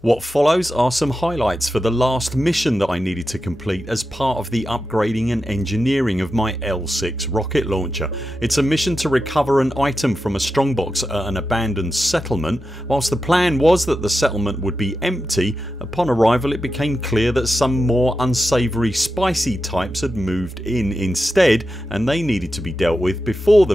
What follows are some highlights for the last mission that I needed to complete as part of the upgrading and engineering of my L6 rocket launcher. It's a mission to recover an item from a strongbox at an abandoned settlement. Whilst the plan was that the settlement would be empty, upon arrival it became clear that some more unsavoury spicy types had moved in instead and they needed to be dealt with before the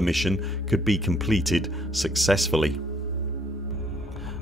mission could be completed successfully.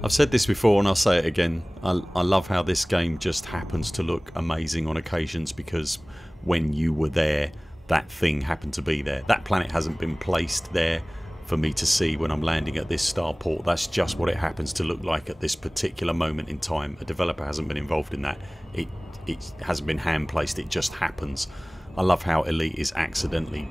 I've said this before and I'll say it again. I, I, love how this game just happens to look amazing on occasions because when you were there that thing happened to be there. That planet hasn't been placed there for me to see when I'm landing at this starport. That's just what it happens to look like at this particular moment in time. A developer hasn't been involved in that. It, it hasn't been hand placed. It just happens. I love how Elite is accidentally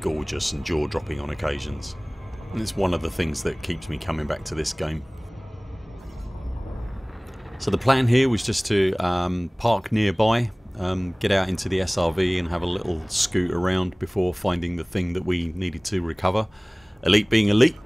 gorgeous and jaw dropping on occasions. And it's one of the things that keeps me coming back to this game. So the plan here was just to um, park nearby, um, get out into the SRV and have a little scoot around before finding the thing that we needed to recover. Elite being elite,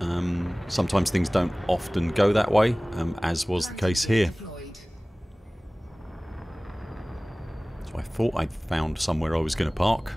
um, sometimes things don't often go that way, um, as was the case here. So I thought I'd found somewhere I was going to park.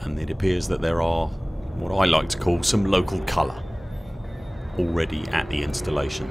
And it appears that there are what I like to call some local colour already at the installation.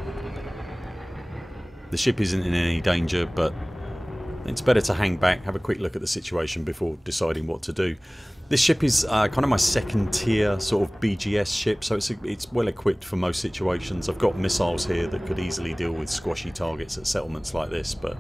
The ship isn't in any danger but it's better to hang back, have a quick look at the situation before deciding what to do. This ship is uh, kind of my second tier sort of BGS ship so it's, it's well equipped for most situations. I've got missiles here that could easily deal with squashy targets at settlements like this but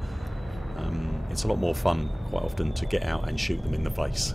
um, it's a lot more fun quite often to get out and shoot them in the face.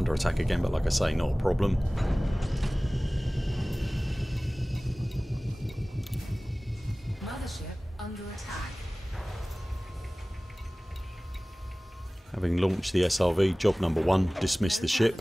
Under attack again, but like I say, not a problem. Having launched the SRV, job number one, dismiss the ship.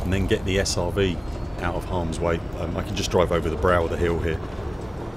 And then get the SRV out of harm's way. Um, I can just drive over the brow of the hill here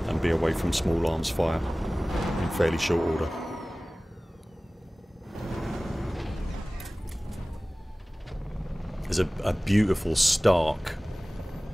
and be away from small arms fire in fairly short order. There's a, a beautiful stark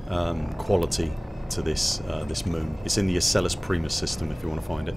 um, quality to this uh, this moon. It's in the Asellus Primus system if you want to find it.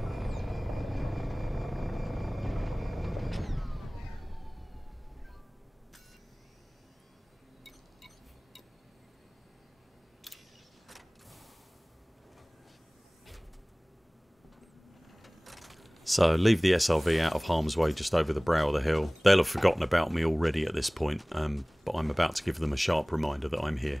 So leave the SRV out of harm's way just over the brow of the hill. They'll have forgotten about me already at this point, um, but I'm about to give them a sharp reminder that I'm here.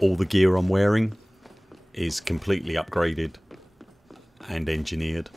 All the gear I'm wearing is completely upgraded and engineered.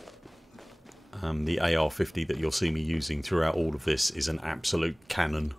Um, the AR-50 that you'll see me using throughout all of this is an absolute cannon.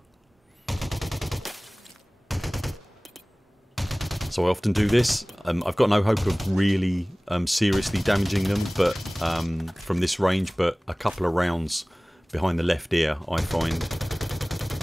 So I often do this. Um, I've got no hope of really um, seriously damaging them but um, from this range, but a couple of rounds behind the left ear I find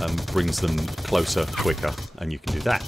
um, brings them closer quicker and you can do that.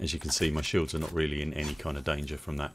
As you can see my shields are not really in any kind of danger from that.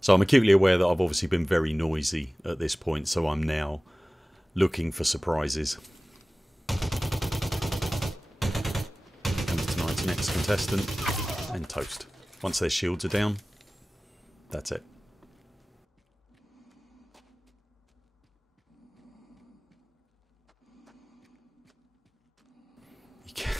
So I'm acutely aware that I've obviously been very noisy at this point so I'm now looking for surprises. Comes tonight's next contestant and toast. Once their shields are down, that's it.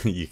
you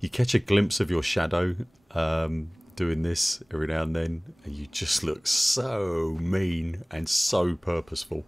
you catch a glimpse of your shadow um, doing this every now and then and you just look so mean and so purposeful.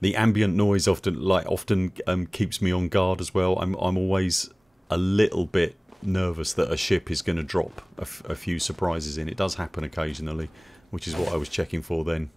The ambient noise often like often um, keeps me on guard as well. I'm I'm always a little bit nervous that a ship is going to drop a, few surprises in. It does happen occasionally, which is what I was checking for then.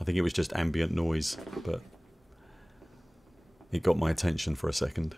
I think it was just ambient noise, but It got my attention for a second.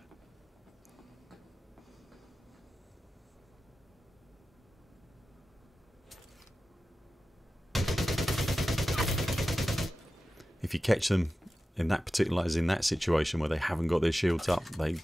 If you catch them in that particular, as in that situation where they haven't got their shields up, they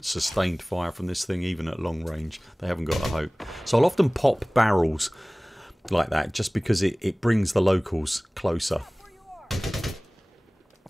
sustained fire from this thing even at long range. They haven't got a hope. So I'll often pop barrels like that just because it, it brings the locals closer.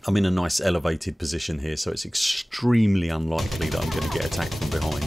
I'm in a nice elevated position here so it's extremely unlikely that I'm going to get attacked from behind.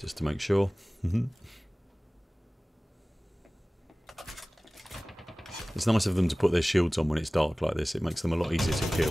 Just to make sure. It's nice of them to put their shields on when it's dark like this. It makes them a lot easier to kill.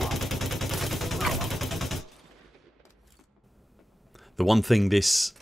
The one thing this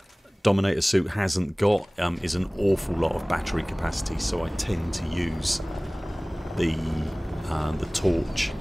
Dominator suit hasn't got um, is an awful lot of battery capacity, so I tend to use the uh, the torch.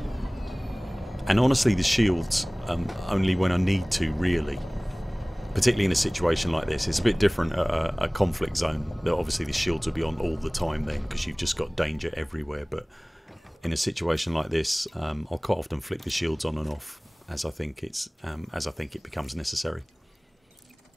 And honestly, the shields um, only when I need to, really particularly in a situation like this. It's a bit different a, a conflict zone. That obviously the shields will be on all the time then because you've just got danger everywhere. But in a situation like this, um, I'll quite often flick the shields on and off as I think it's um, as I think it becomes necessary.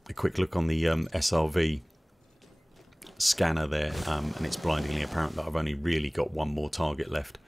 A quick look on the um, SRV scanner there, um, and it's blindingly apparent that I've only really got one more target left.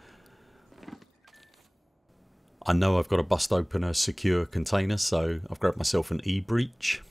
I know I've got to bust open a secure container, so I've grabbed myself an e-breach.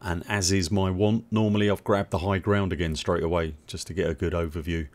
And as is my want, normally I've grabbed the high ground again straight away, just to get a good overview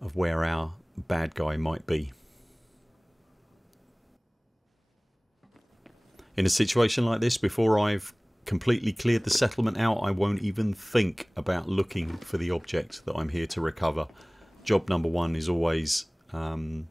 of where our bad guy might be. In a situation like this, before I've completely cleared the settlement out, I won't even think about looking for the object that I'm here to recover. Job number one is always um,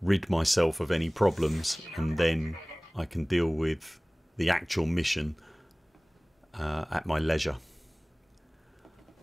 rid myself of any problems and then I can deal with the actual mission uh, at my leisure.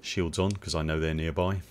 Shields on because I know they're nearby.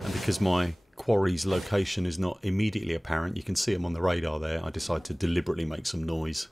And because my quarry's location is not immediately apparent, you can see them on the radar there, I decide to deliberately make some noise.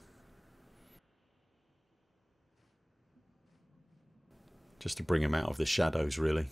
Just to bring them out of the shadows really.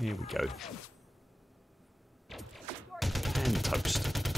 Here we go. And toast.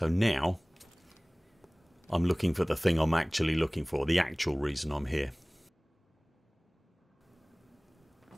So now I'm looking for the thing I'm actually looking for, the actual reason I'm here.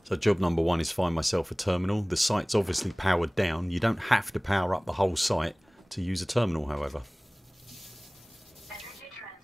So job number one is find myself a terminal. The site's obviously powered down. You don't have to power up the whole site to use a terminal however.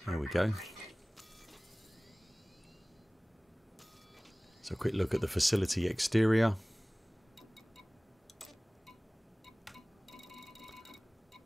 There we go. So a quick look at the facility exterior.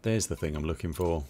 There's the thing I'm looking for.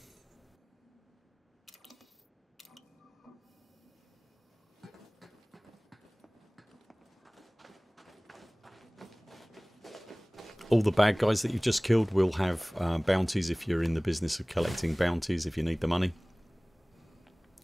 all the bad guys that you've just killed will have uh, bounties if you're in the business of collecting bounties if you need the money.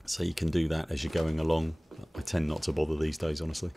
So you can do that as you're going along. I tend not to bother these days honestly.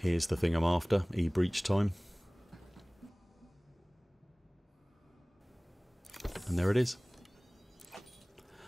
Here's the thing I'm after, e-breach time. And there it is.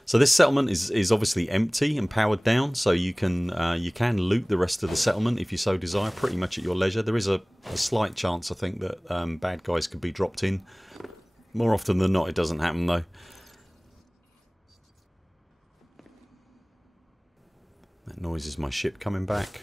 So this settlement is, is obviously empty and powered down so you can uh, you can loot the rest of the settlement if you so desire pretty much at your leisure. There is a, a slight chance I think that um, bad guys could be dropped in. More often than not it doesn't happen though. That noise is my ship coming back.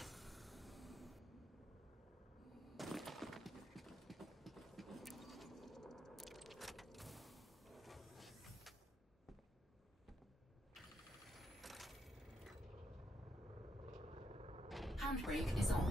Handbrake is on.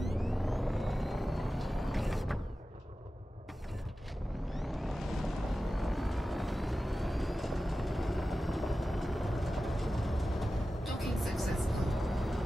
Docking successful.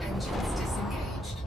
Engines disengaged.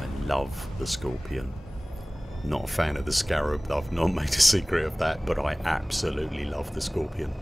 I love the Scorpion. Not a fan of the Scarab, I've not made a secret of that, but I absolutely love the Scorpion.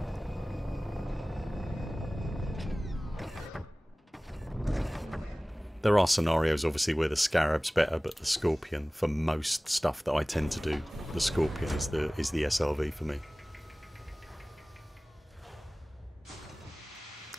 There are scenarios obviously where the Scarab's better, but the Scorpion, for most stuff that I tend to do, the Scorpion is the is the SRV for me.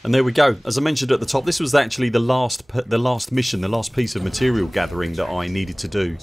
And there we go. As I mentioned at the top, this was actually the last the last mission, the last piece of material gathering that I needed to do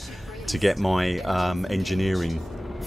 to get my um, engineering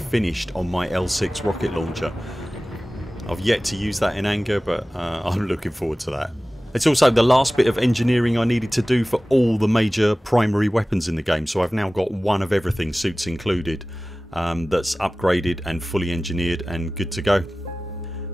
finished on my L6 rocket launcher. I've yet to use that in anger, but uh, I'm looking forward to that. It's also the last bit of engineering I needed to do for all the major primary weapons in the game so I've now got one of everything, suits included, um, that's upgraded and fully engineered and good to go.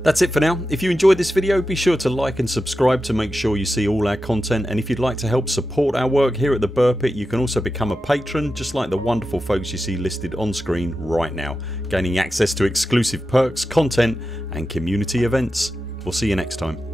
That's it for now. If you enjoyed this video be sure to like and subscribe to make sure you see all our content and if you'd like to help support our work here at the Buur Pit you can also become a patron just like the wonderful folks you see listed on screen right now gaining access to exclusive perks, content and community events. We'll see you next time.